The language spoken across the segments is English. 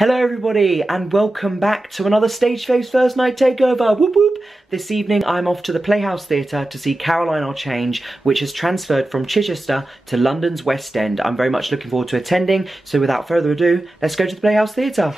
Hello everybody and welcome back to another Stage Faves First Night Takeover, whoop whoop! This evening I'm off to the Playhouse Theatre to see Caroline or Change, which has transferred from Chichester to London's West End. I'm very much looking forward to attending, so without further ado, let's go to the Playhouse Theatre!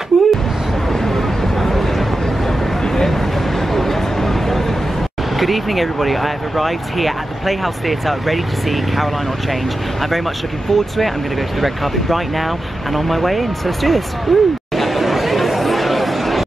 Good evening everybody, I have arrived here at the Playhouse Theatre ready to see Caroline or Change. I'm very much looking forward to it, I'm going to go to the red carpet right now and on my way in, so let's do this. Woo!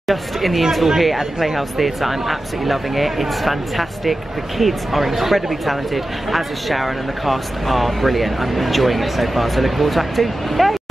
Just in the interval here at the Playhouse Theatre, I'm absolutely loving it. It's fantastic. The kids are incredibly talented, as is Sharon, and the cast are brilliant. I'm enjoying it so far, so looking forward to Act 2. Yay!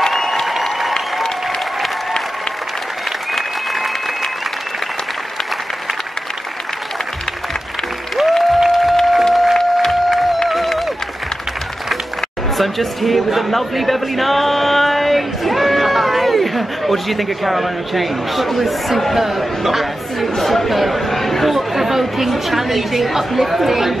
So I'm just here with the lovely Beverley Knight. Yay! What did you think of Caroline or Change? It was superb, absolutely superb. Thought-provoking, challenging, uplifting,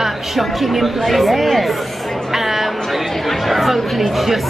uh, shocking in places. Um, vocally just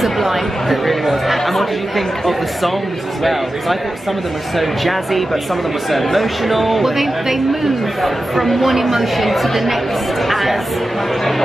sublime. It really was. And what did you think of the songs as well? Because I thought some of them were so jazzy, but some of them were so emotional. Well, they, they move from one emotion to the next as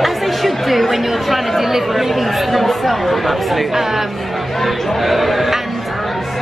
as they should do when you're trying to deliver a piece through song. Absolutely. Um,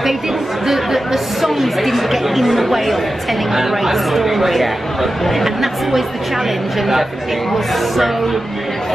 they didn't the, the, the songs didn't get in the way of telling a great story. And that's always the challenge and it was so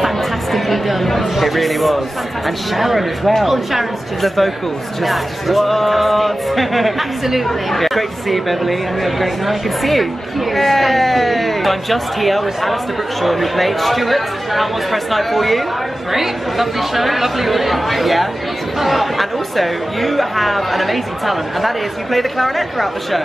fantastically done. It really was. And Sharon as well. Oh, and Sharon's just The vocals, just Yeah. what? absolutely. Yeah, Great to see you, Beverley, and we have a great night. I can see you. Thank you. Yay! So I'm just here with Alastair Brookshaw, who played Stuart. How was press night for you? Great, lovely show, lovely audience. Yeah. And also, you have an amazing talent, and that is you play the clarinet throughout the show.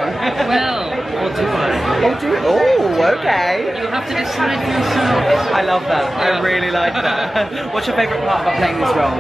Well, or do I? oh, do Oh, okay. You'll have to decide for yourself. I love that. I really like that. What's your favourite part about playing this role?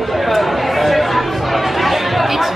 It's,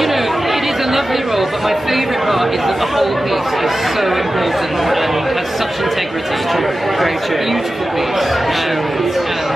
you know, it is a lovely role, but my favourite part is that the whole piece is so important and has such integrity. Very It's a true. beautiful piece, um, and, and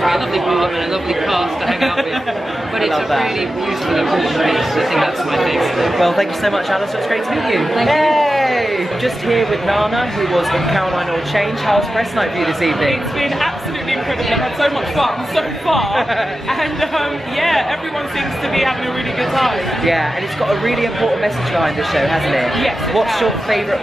it happens also to be a lovely part and a lovely cast to hang out with. But it's love a that. really beautiful, important piece. I think that's my favourite. Well, thank you so much, Alice. It's great to meet you. Thank you. Just here with Naana, who was in Caroline or Change. How's press night for you this evening? It's been absolutely incredible. I've had so much fun so far. and um, yeah, everyone seems to be having a really good time. Yeah, and it's got a really important message behind the show, hasn't it? Yes, it What's has. your favourite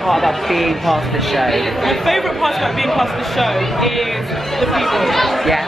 part about being part of the show? My favourite part about being part of the show is the people. Yeah.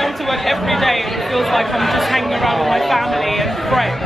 I think I go to work every day and it feels like I'm just hanging around with my family and friends.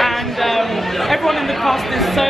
And um, everyone in the cast is so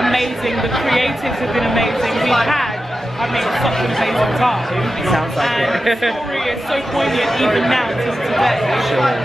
amazing. The creatives have been amazing. We've had, I mean, such an amazing time. Sounds like and it. the story is so poignant even now till today.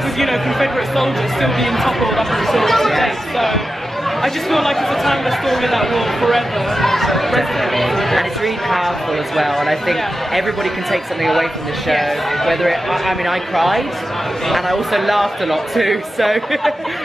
With, you know, Confederate soldiers still being toppled up until today. So I just feel like it's a timeless story that will forever resonate. And it's really powerful as well, and I think Yeah. everybody can take something away from the show. Whether it, I, I mean, I cried, and I also laughed a lot too. So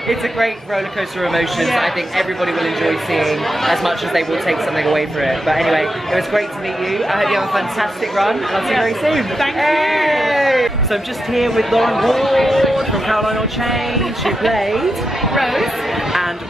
it's a great roller coaster of emotions. that I think everybody will enjoy seeing as much as they will take something away from it. But anyway, it was great to meet you. I hope you have a fantastic run, and I'll see you very soon. Thank you. So I'm just here with Lauren Ward from Caroline or Change, who played Rose.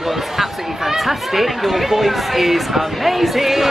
Was absolutely fantastic. Your voice is amazing.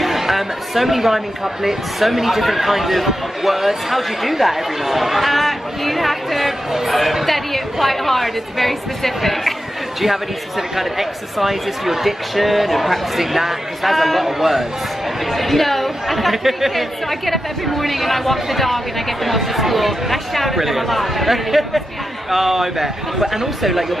Um, so many rhyming couplets, so many different kinds of words. How do you do that every night? Uh, you have to study it quite hard. It's very specific. Do you have any specific kind of exercises for your diction and practicing that? Because that's a lot of words. No, I've got three kids, so I get up every morning and I walk the dog and I get them off to school. I shout at them a lot. Really helps me out. oh, I bet. But and also, like your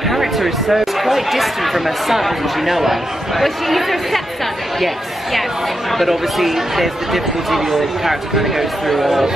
character is so quite distant from her son, doesn't she know her? Well, she's her stepson. Yes. Yes. But obviously, there's the difficulty your character kind of goes through of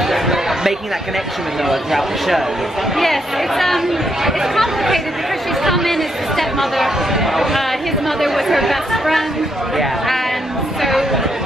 making that connection with Noah throughout the show. Yes, it's um, it's complicated because she's come in as the stepmother. Uh, his mother was her best friend. Yeah. And so,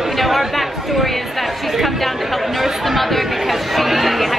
you know, our backstory is that she's come down to help nurse the mother because she had typical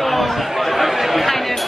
kind of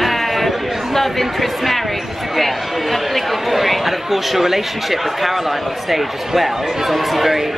uh, love interest marriage. It's a bit obligatory. And of course, your relationship with Caroline on stage as well is obviously very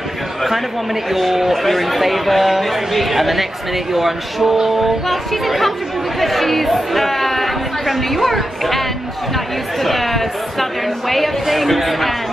kind of one minute you're you're in favour, and the next minute you're unsure. Well, she's uncomfortable because she's um, from New York and she's not used to the southern way of things, and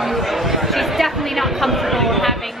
she's definitely not comfortable having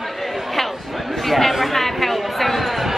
help. She's Yeah. never had help, so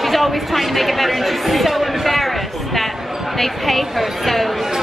she's always trying to make it better, and she's so embarrassed that they pay her so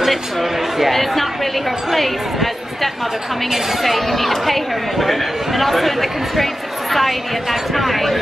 little. Yeah. And it's not really her place as a stepmother coming in to say you need to pay her more. And also in the constraints of society at that time,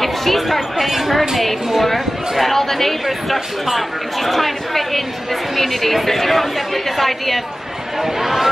if she starts paying her maid more, then all the neighbors start to talk, and she's trying to fit into this community. So she comes up with this idea of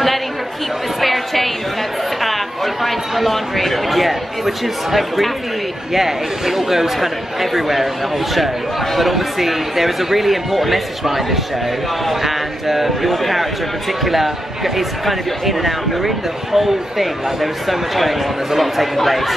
letting her keep the spare change that uh, she finds the laundry. Which Yeah, is which is a really, yeah, it, it all goes kind of everywhere in the whole show. But obviously, there is a really important message behind this show, and um, your character in particular is kind of you're in and out. You're in the whole thing. Like there is so much going on. There's a lot taking place,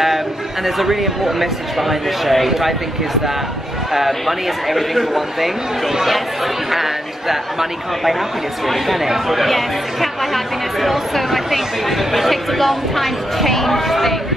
um, and there's a really important message behind the show, which I think is that uh, money isn't everything for one thing, Yes. and that money can't buy happiness, really, can it? Yes, it can't buy happiness, and also I think it takes a long time to change things.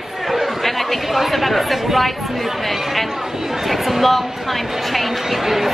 And I think it's also about the civil rights movement, and it takes a long time to change people's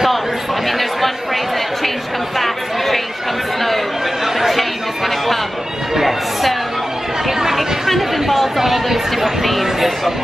thoughts. I mean, there's one phrase in it, change comes fast and change comes slow, but change is going to come. Yes. So it, it kind of involves all those different themes.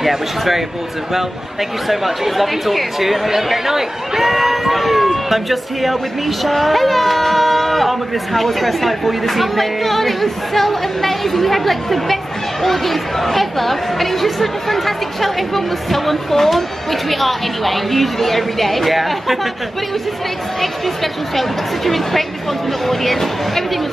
Yeah, which is very important. Well, thank you so much. It was lovely Thank talking you. to you. and have a great night. Yay! I'm just here with Me'sha. Hello. Oh my goodness, how was first night for you this evening? Oh my god, it was so amazing. We had like the best audience ever and it was just such a fantastic show. Everyone was so on form, which we are anyway, usually every day. Yeah. but it was just an extra special show. We got such a great response from the audience. Everything was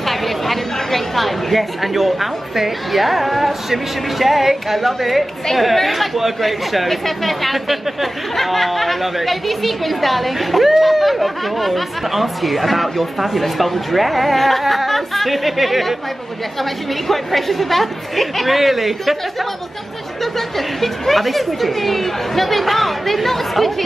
fabulous. I had a great time. Yes, and your outfit, yeah, shimmy, shimmy, shake. I love it. Thank you very much. what a great show. It's her first outing. Oh, I love it. Gotta do sequins, darling. Woo, of course. To ask you about your fabulous bubble dress. I love my bubble dress. I'm actually really quite precious about it. Really? don't touch the bubbles, don't touch it, don't touch it. Precious Are they squidgy? me. No, they're not. They're not squidgy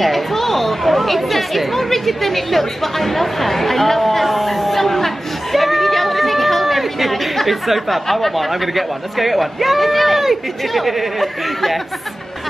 Okay. at all. Oh, it's, uh, it's more rigid than it looks, but I love her. I love Oh. her so much. I really don't want to take it home every night. it's so fab. I want one. I'm going to get one. Let's go get one. Yay! Let's do it. yes.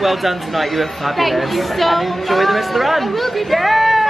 Well done tonight. You were fabulous. Thank you so and enjoy the rest of the run. I will do Yay!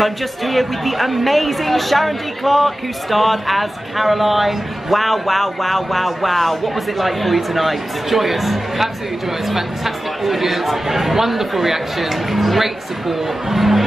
I'm just here with the amazing Sharon D. Clarke, who starred as Caroline. Wow, wow, wow, wow, wow. What was it like for you tonight? Joyous, absolutely joyous, fantastic audience, wonderful reaction, great support,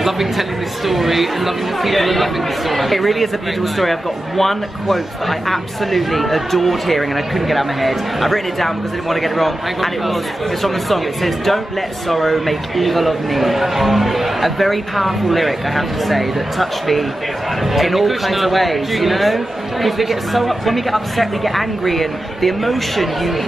loving telling this story and loving the people are loving the story. It really is a beautiful story. I've got one quote that I absolutely adored hearing and I couldn't get out of my head. I've written it down because I didn't want to get it wrong. And it it. was, it's from the song. It says, Don't let sorrow make evil of me. A very powerful lyric, I have to say, that touched me in all kinds of ways, you know? Because we get so, when we get upset, we get angry and the emotion you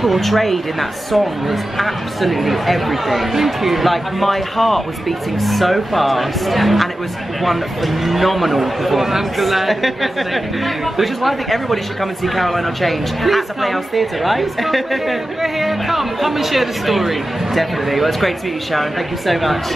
portrayed in that song was absolutely everything. Thank you. Like, my heart was beating so fast and it was one phenomenal performance. I'm glad it resonated with you. Which is why I think everybody should come and see Caroline or Change at the come. Playhouse Theatre, right? We're here, we're here, come, come and share the story. Definitely. Well, it's great to meet you, Sharon. Thank you so much.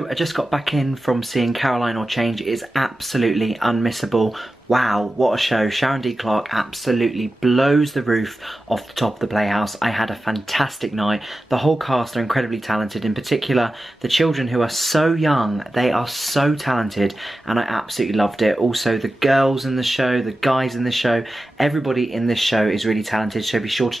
I just got back in from seeing Caroline or Change. It is absolutely unmissable. Wow, what a show. Sharon D. Clarke absolutely blows the roof off the top of the Playhouse. I had a fantastic night. The whole cast are incredibly talented. In particular, the children who are so young, they are so talented and I absolutely loved it. Also, the girls in the show, the guys in the show, everybody in this show is really talented. So be sure to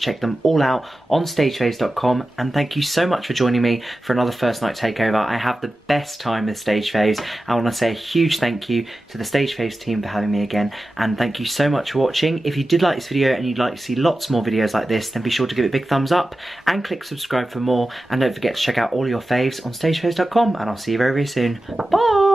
check them all out on stagefaves.com. And thank you so much for joining me for another first night takeover. I have the best time with Stage. I want to say a huge thank you to the Stage team for having me again. And thank you so much for watching. If you did like this video and you'd like to see lots more videos like this, then be sure to give it a big thumbs up and click subscribe for more. And don't forget to check out all your faves on stagefaves.com. And I'll see you very, very soon. Bye!